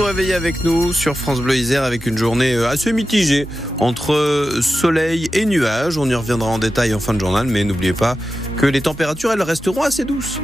vous réveiller avec nous sur France Bleu Isère avec une journée euh, assez mitigée entre soleil et nuages. On y reviendra en détail en fin de journal, mais n'oubliez pas que les températures, elles resteront assez douces.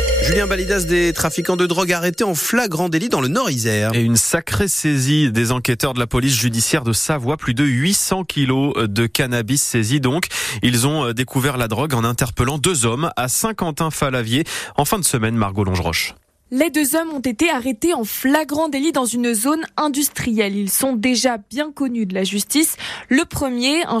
Julien Balidas, des trafiquants de drogue arrêtés en flagrant délit dans le Nord-Isère. Et une sacrée saisie des enquêteurs de la police judiciaire de Savoie. Plus de 800 kilos de cannabis saisis donc. Ils ont euh, découvert la drogue en interpellant deux hommes à Saint-Quentin-Falavier en fin de semaine, Margot Longeroche. Les deux hommes ont été arrêtés en flagrant délit dans une zone industrielle. Ils sont déjà bien connus de la justice. Le premier, un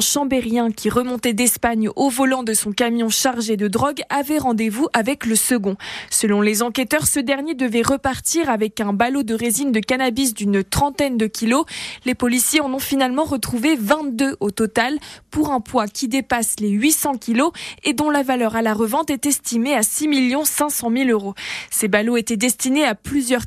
chambérien qui remontait d'Espagne au volant de son camion chargé de drogue, avait rendez-vous avec le second. Selon les enquêteurs, ce dernier devait repartir avec un ballot de résine de cannabis d'une trentaine de kilos. Les policiers en ont finalement retrouvé 22 au total pour un poids qui dépasse les 800 kilos et dont la valeur à la revente est estimée à 6 500 000 euros. Ces ballots étaient destiné à plusieurs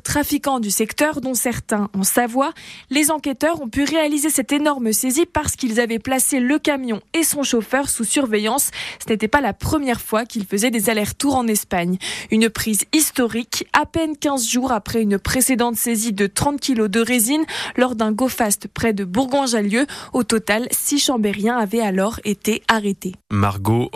trafiquants du secteur, dont certains en Savoie. Les enquêteurs ont pu réaliser cette énorme saisie parce qu'ils avaient placé le camion et son chauffeur sous surveillance. Ce n'était pas la première fois qu'ils faisaient des allers-retours en Espagne. Une prise historique, à peine 15 jours après une précédente saisie de 30 kilos de résine lors d'un go-fast près de Bourgoin-Jallieu. Au total, six chambériens avaient alors été arrêtés. Margot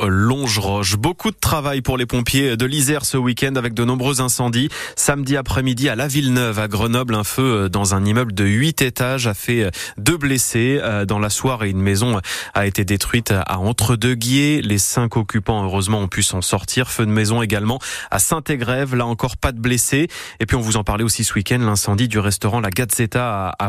Longeroche. Beaucoup de travail pour les pompiers de l'Isère ce week-end avec de nombreux incendies. Samedi après-midi à La Villeneuve, à Grenoble, un feu euh, dans un immeuble de 8 étages a fait euh, deux blessés. Euh, dans la soirée, une maison a été détruite à Entre-deux-Guiers. Les cinq occupants, heureusement, ont pu s'en sortir. Feu de maison également à Saint-Égrève. Là encore, pas de blessés. Et puis, on vous en parlait aussi ce week-end, l'incendie du restaurant La Gazzetta à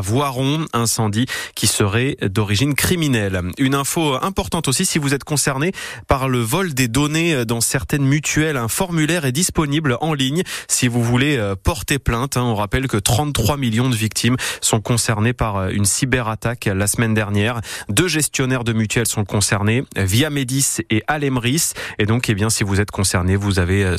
Voiron. Incendie qui serait d'origine criminelle. Une info importante aussi, si vous êtes concerné par le vol des données dans certaines mutuelles, un formulaire est disponible en ligne si vous voulez euh, porter plainte. Hein. On rappelle que 33 millions de victimes sont concernées par euh, une cyberattaque la semaine dernière. Deux gestionnaires de mutuelles sont concernés, Via Médis et Alemris. Et donc, eh bien, si vous êtes concerné, vous avez euh,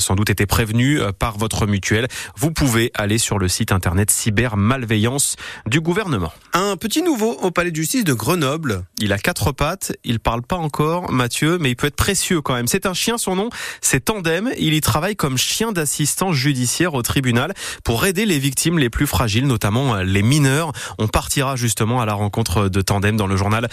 sans doute été prévenu par votre mutuelle. Vous pouvez aller sur le site internet cybermalveillance du gouvernement. Un petit nouveau au palais de justice de Grenoble. Il a quatre pattes. Il parle pas encore, Mathieu, mais il peut être précieux quand même. C'est un chien. Son nom, c'est Tandem. Il y travaille comme chien d'assistance judiciaire au tribunal pour aider les victimes les plus fragiles, notamment euh, les mineurs. On partira justement à la rencontre de Tandem dans le journal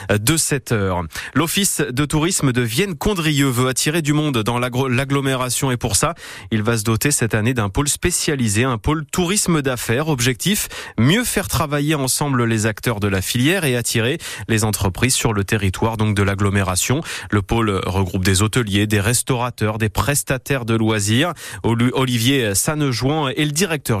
de 7 heures. L'office de tourisme de Vienne-Condrieux veut attirer du monde dans l'agglomération et pour ça, il va se doter cette année d'un pôle spécialisé, un pôle tourisme d'affaires. Objectif, mieux faire travailler ensemble les acteurs de la filière et attirer les entreprises sur le territoire donc de l'agglomération. Le pôle regroupe des hôteliers, des restaurateurs, des prestataires de loisirs. Olivier Sanejouan est le directeur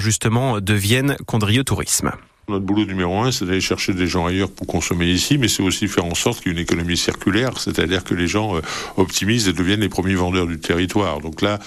justement de Vienne Condrieu Tourisme. Notre boulot numéro un, c'est d'aller chercher des gens ailleurs pour consommer ici, mais c'est aussi faire en sorte qu'il y ait une économie circulaire, c'est-à-dire que les gens euh, optimisent et deviennent les premiers vendeurs du territoire. Donc là,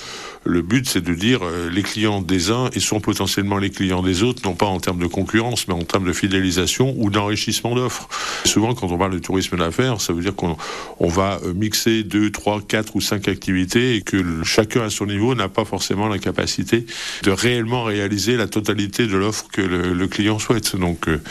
le but, c'est de dire euh, les clients des uns et sont potentiellement les clients des autres, non pas en termes de concurrence, mais en termes de fidélisation ou d'enrichissement d'offres. Souvent, quand on parle de tourisme d'affaires, ça veut dire qu'on on va euh, mixer deux, trois, quatre ou cinq activités et que chacun à son niveau n'a pas forcément la capacité de réellement réaliser la totalité de l'offre que le client souhaite. Donc, euh,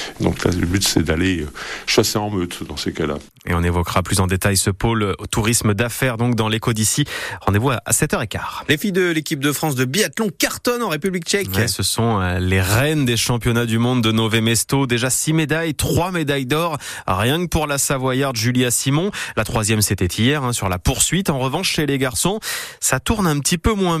donc là, le but, c'est d'aller euh, chasser en meute dans ces cas-là. Et on évoquera plus en détail ce pôle au tourisme d'affaires, donc dans l'éco d'ici. Rendez-vous à 7h15. Les filles de l'équipe de France de biathlon cartonnent en République tchèque. ce sont euh, les reines des championnats du monde de Nové Mesto. Déjà six médailles, trois médailles d'or, rien que pour la Savoyarde Julia Simon. La troisième, c'était hier, hein, sur la poursuite. En revanche, chez les garçons, ça tourne un petit peu moins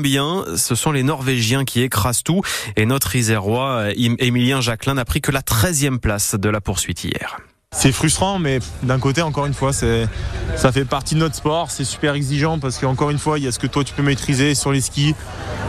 bien. Ce sont les Norvégiens qui écrasent tout. Et notre Isérois, Emilien Jacquelin, n'a pris que la 13e place de la poursuite hier. C'est frustrant, mais d'un côté, encore une fois, ça fait partie de notre sport. C'est super exigeant parce qu'encore une fois, il y a ce que toi tu peux maîtriser sur les skis,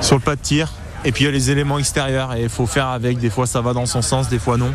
sur le pas de tir. Et puis il y a les éléments extérieurs et il faut faire avec. Des fois ça va dans son sens, des fois non.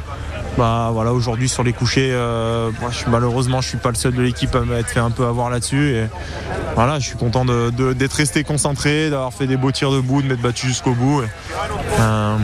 Bah voilà, aujourd'hui sur les couchers, euh, moi, je malheureusement je suis pas le seul de l'équipe à m'être fait un peu avoir là-dessus. Et voilà, je suis content d'être resté concentré, d'avoir fait des beaux tirs debout, de m'être battu jusqu'au bout. Euh,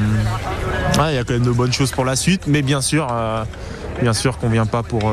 il y a quand même de bonnes choses pour la suite, mais bien sûr. Euh, bien sûr qu'on vient pas pour,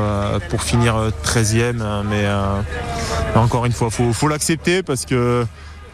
pour finir 13e, mais encore une fois, il faut, l'accepter parce que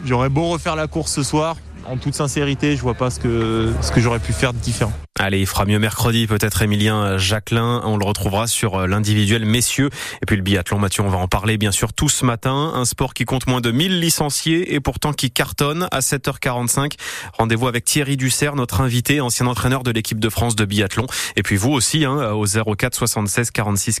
j'aurais beau refaire la course ce soir, en toute sincérité, je vois pas ce que, ce que j'aurais pu faire de différent. Allez, il fera mieux mercredi, peut-être Emilien Jacquelin. On le retrouvera sur euh, l'individuel messieurs. Et puis le biathlon, Mathieu, on va en parler bien sûr tout ce matin. Un sport qui compte moins de 1000 licenciés et pourtant qui cartonne à 7h45. Rendez-vous avec Thierry Dussert, notre invité, ancien entraîneur de l'équipe de France de biathlon. Et puis vous aussi, hein, au 04 76 46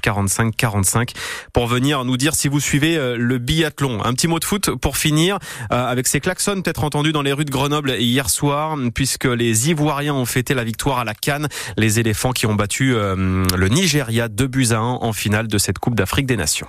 45 45 pour venir nous dire si vous suivez euh, le biathlon. Un petit mot de foot pour finir euh, avec ces klaxons peut-être entendus dans les rues de Grenoble hier soir puisque les Ivoiriens ont fêté la victoire à la Cannes. Les éléphants qui ont battu euh, le Nigeria 2 buts à 1 en finale de cette Coupe d'Afrique des Nations.